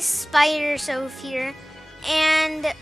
guys, SpiderSof here, and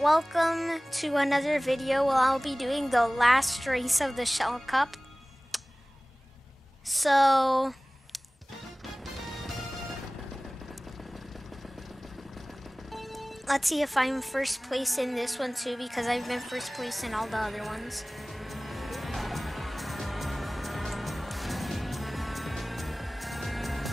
welcome to another video where I'll be doing the last race of the Shell Cup. So, let's see if I'm first place in this one too, because I've been first place in all the other ones.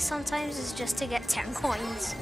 Sometimes is just to get 10 coins.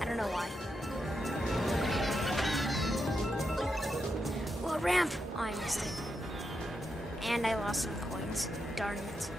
I don't know why. Oh, ramp! Oh, I missed it. And I lost some coins. Darn it.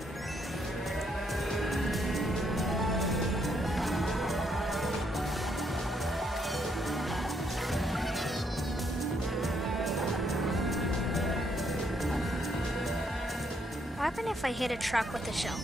What happened if I hit a truck with a shell?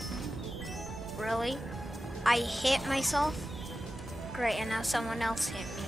Really? I hit myself? Great, and now someone else hit me.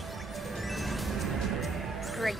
Great.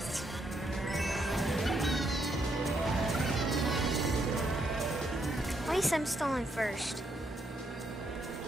At least I'm still in first.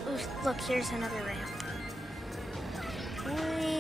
Ooh, look, here's another ramp. Whee!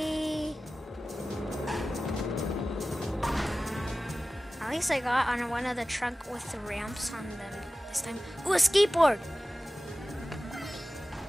At least I got on one of the trunk with the ramps on them this time. Ooh, a skateboard!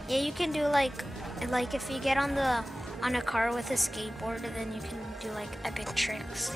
Yeah, you can do like, like if you get on the, on a car with a skateboard, then you can do like epic tricks.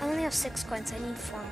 I only have six coins, I need four more.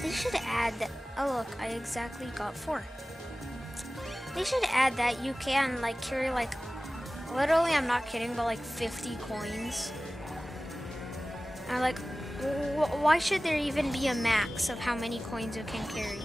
They should add that, oh look, I exactly got four. They should add that you can like carry like Literally, I'm not kidding, but like 50 coins. I'm like, why should there even be a max of how many coins you can carry?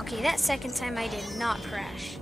Okay, that second time I did not crash.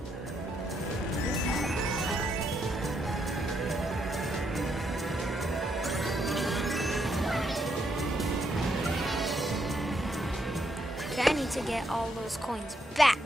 Okay, I need to get all those coins back.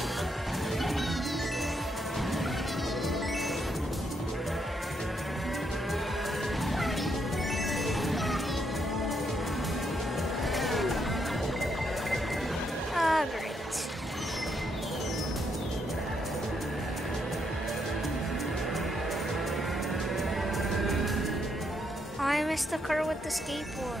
Missed the car with the skateboard.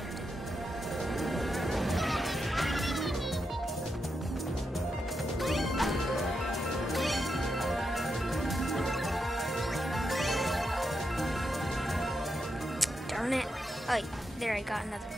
Darn it. Oh, there I got another one.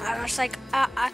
I was like, uh, I,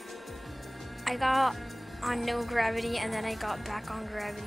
I got on no gravity and then I got back on gravity.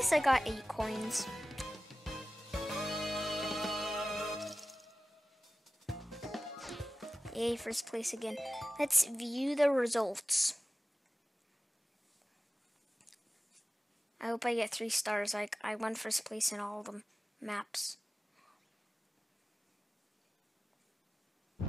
Least I got eight coins. Yay, first place again. Let's view the results. I hope I get three stars. Like I won first place in all the maps. Nah,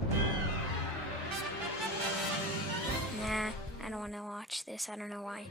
I don't want to watch this. I don't know why.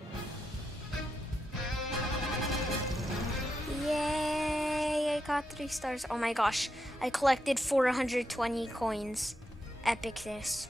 Yay! I got three stars. Oh my gosh. I collected 420 coins. Epic this.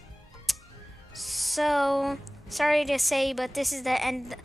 So, sorry to say, but this is the end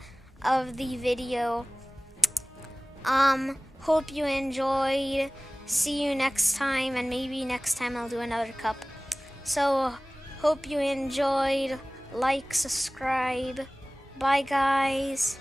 of the video. Um, hope you enjoyed. See you next time, and maybe next time I'll do another cup. So, hope you enjoyed. Like, subscribe. Bye, guys.